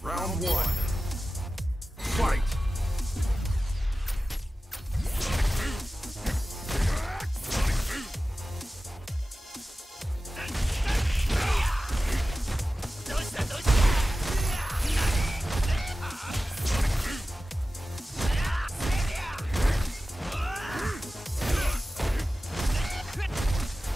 Round one. Fight!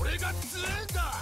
俺が強えんだ。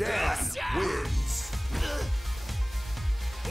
Dan wins.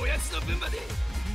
おやつの分まで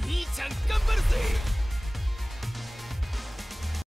兄ちゃん頑張るぜ